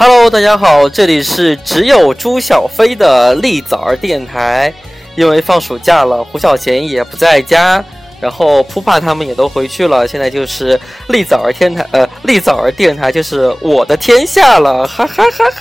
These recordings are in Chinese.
Hello，大家好，这里是只有朱小飞的栗枣儿电台。因为放暑假了，胡小贤也不在家，然后扑帕他们也都回去了，现在就是栗枣儿天台，呃，栗枣儿电台就是我的天下了，哈哈哈哈。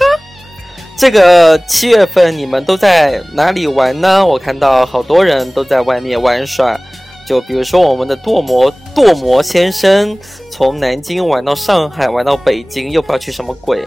这个七月份你们都在哪里玩呢？我看到好多人都在外面玩耍，就比如说我们的剁魔剁魔先生，从南京玩到上海，玩到北京，又不知道去什么鬼。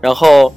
然后，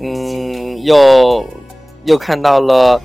嗯，又又看到了，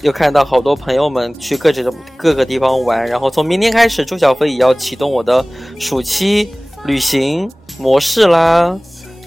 又看到好多朋友们去各种各个地方玩。然后从明天开始，朱小飞也要启动我的暑期旅行模式啦。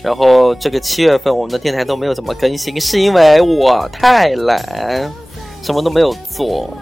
然后这个七月份，我们的电台都没有怎么更新，是因为我太懒，什么都没有做。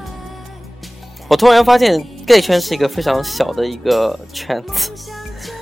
我突然发现，gay 圈是一个非常小的一个圈子。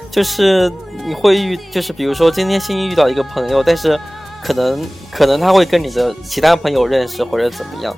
就是你会遇，就是比如说今天新遇到一个朋友，但是可能可能他会跟你的其他朋友认识或者怎么样，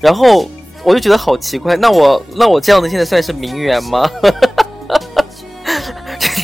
然后我就觉得好奇怪，那我那我这样的现在算是名媛吗？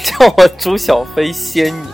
叫我朱小飞仙女，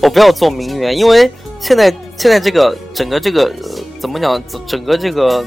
我不要做名媛，因为现在现在这个整个这个、怎么讲，整个这个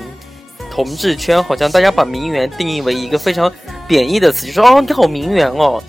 同志圈好像大家把名媛定义为一个非常贬义的词，就说哦你好名媛哦。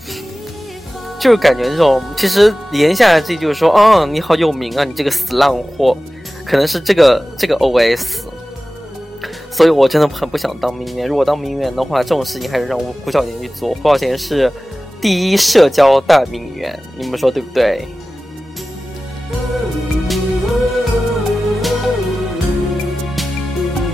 就是感觉这种，其实连下之意就是说，哦，你好有名啊，你这个死烂货，可能是这个这个 OS。所以我真的很不想当名媛。如果当名媛的话，这种事情还是让胡小贤去做。胡小贤是第一社交大名媛，你们说对不对？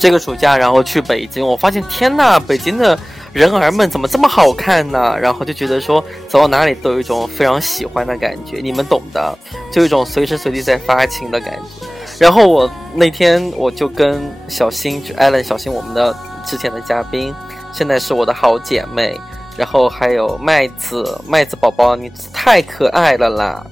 这个暑假，然后去北京，我发现天呐，北京的人儿们怎么这么好看呢？然后就觉得说走到哪里都有一种非常喜欢的感觉，你们懂的，就有一种随时随地在发情的感觉。然后我那天我就跟小新，就艾伦小新，我们的之前的嘉宾，现在是我的好姐妹。然后还有麦子，麦子宝宝，你太可爱了啦！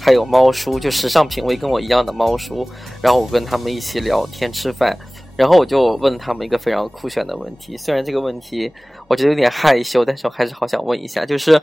还有猫叔，就时尚品味跟我一样的猫叔。然后我跟他们一起聊天吃饭，然后我就问他们一个非常酷炫的问题。虽然这个问题我觉得有点害羞，但是我还是好想问一下，就是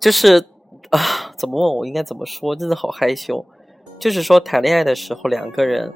就是啊，怎么问我应该怎么说？真的好害羞。就是说谈恋爱的时候，两个人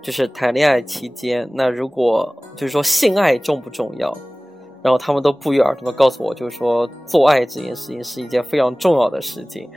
就是谈恋爱期间，那如果就是说性爱重不重要？然后他们都不约而同的告诉我，就是说做爱这件事情是一件非常重要的事情。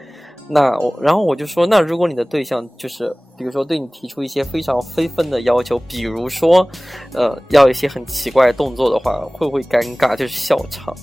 那我，然后我就说，那如果你的对象就是，比如说对你提出一些非常非分的要求，比如说，呃，要一些很奇怪的动作的话，会不会尴尬？就是笑场。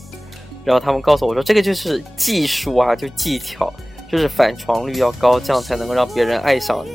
然后他们告诉我说，这个就是技术啊，就技巧，就是反床率要高，这样才能够让别人爱上你。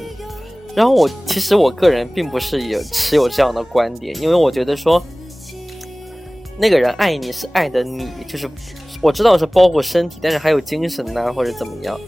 然后我其实我个人并不是也持有这样的观点，因为我觉得说。那个人爱你是爱的你，就是我知道是包括身体，但是还有精神呐、或者怎么样。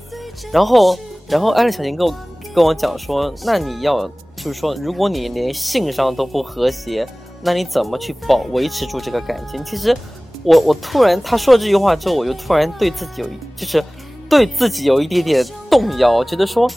然后，然后艾伦小琴跟我跟我讲说，那你要就是说，如果你连性上都不和谐，那你怎么去保维持住这个感情？其实，我我突然他说了这句话之后，我就突然对自己有就是对自己有一点点动摇，觉得说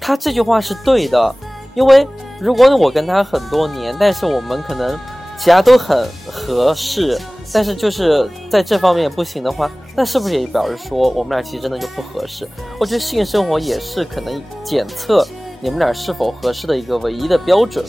他这句话是对的，因为如果我跟他很多年，但是我们可能。其他都很合适，但是就是在这方面不行的话，那是不是也表示说我们俩其实真的就不合适？我觉得性生活也是可能检测你们俩是否合适的一个唯一的标准，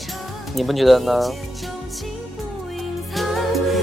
你们觉得呢？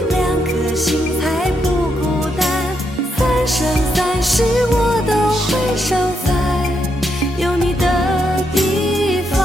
两颗心才不孤单，三生三世我都会守在有你的地方。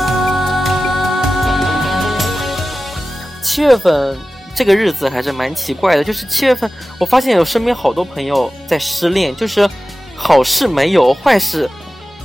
七月份这个日子还是蛮奇怪的，就是七月份，我发现有身边好多朋友在失恋，就是好事没有，坏事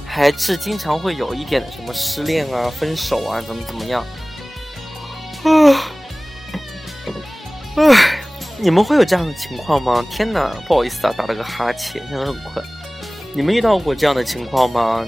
还是经常会有一点的，什么失恋啊、分手啊，怎么怎么样。啊，唉，你们会有这样的情况吗？天哪，不好意思啊，打了个哈欠，现在很困。你们遇到过这样的情况吗？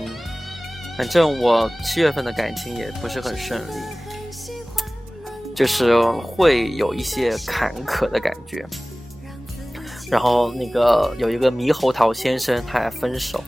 反正我七月份的感情也不是很顺利，就是会有一些坎坷的感觉。然后那个有一个猕猴桃先生，他还分手。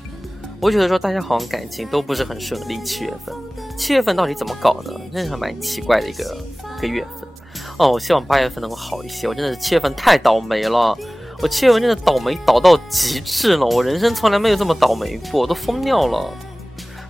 我觉得说大家好像感情都不是很顺利。七月份，七月份到底怎么搞的？真是蛮奇怪的一个一个月份。哦，我希望八月份能够好一些。我真的是七月份太倒霉了，我七月份真的倒霉倒到极致了。我人生从来没有这么倒霉过，我都疯掉了。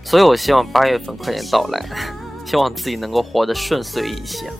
所以我希望八月份快点到来，希望自己能够活得顺遂一些。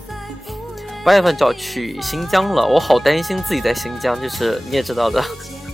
八月份就要去新疆了，我好担心自己在新疆，就是你也知道的，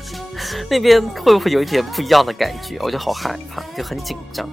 那边会不会有一点不一样的感觉？我就好害怕，就很紧张。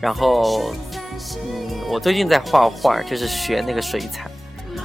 然后，嗯，我最近在画画，就是学那个水彩。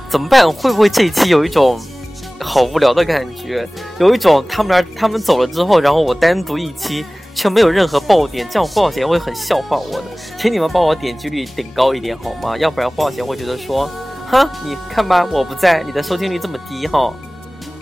怎么办？会不会这一期有一种好无聊的感觉？有一种他们俩他们走了之后，然后我单独一期却没有任何爆点，这样胡小贤会很笑话我的。请你们帮我点击率顶高一点好吗？要不然胡小贤会觉得说。哈，你看吧，我不在，你的收听率这么低哈，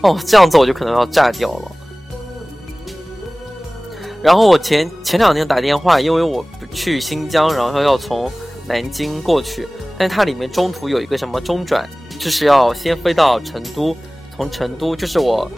哦，这样子我就可能要炸掉了。然后我前前两天打电话，因为我去新疆，然后要从南京过去，但它里面中途有一个什么中转，就是要先飞到成都，从成都就是我。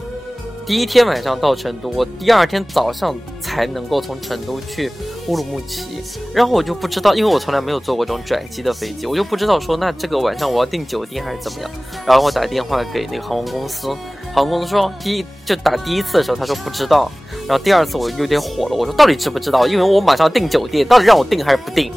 第一天晚上到成都，我第二天早上才能够从成都去乌鲁木齐，然后我就不知道，因为我从来没有坐过这种转机的飞机，我就不知道说那这个晚上我要订酒店还是怎么样。然后我打电话给那个航空公司，航空公司说第一就打第一次的时候他说不知道，然后第二次我有点火了，我说到底知不知道？因为我马上要订酒店，到底让我订还是不订？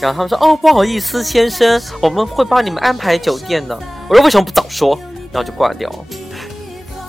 然后他们说哦不好意思先生，我们会帮你们安排酒店的。我说为什么不早说？然后就挂掉了。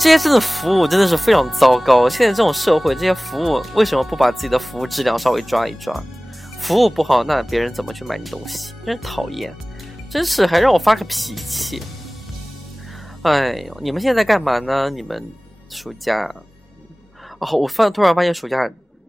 这些真的服务真的是非常糟糕。现在这种社会，这些服务为什么不把自己的服务质量稍微抓一抓？服务不好，那别人怎么去买你东西？真讨厌，真是还让我发个脾气。哎呦，你们现在在干嘛呢？你们暑假？哦，我发突然发现暑假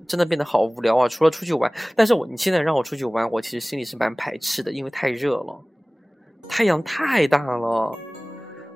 真的变得好无聊啊！除了出去玩，但是我你现在让我出去玩，我其实心里是蛮排斥的，因为太热了，太阳太大了。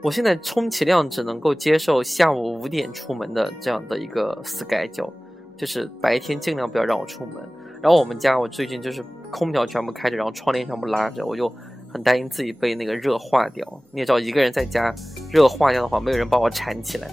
我现在充其量只能够接受下午五点出门的这样的一个 schedule，就是白天尽量不要让我出门。然后我们家我最近就是空调全部开着，然后窗帘全部拉着，我就很担心自己被那个热化掉。你也知道，一个人在家热化掉的话，没有人帮我铲起来，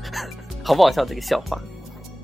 好不好笑这个笑话？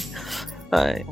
哎。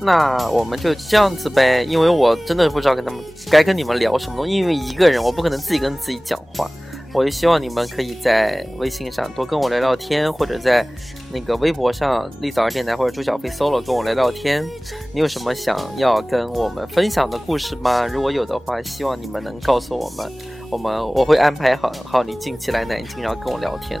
那我们就这样子呗，因为我真的不知道跟他们该跟你们聊什么东西，因为一个人我不可能自己跟自己讲话。我就希望你们可以在微信上多跟我聊聊天，或者在那个微博上立早儿电台或者朱小飞 solo 跟我聊聊天。你有什么想要跟我们分享的故事吗？如果有的话，希望你们能告诉我们，我们我会安排好好你近期来南京，然后跟我聊天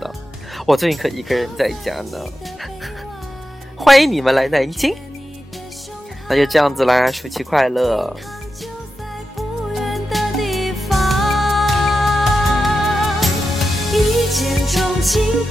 的。我最近可一个人在家呢，欢迎你们来南京。那就这样子啦，暑期快乐！情。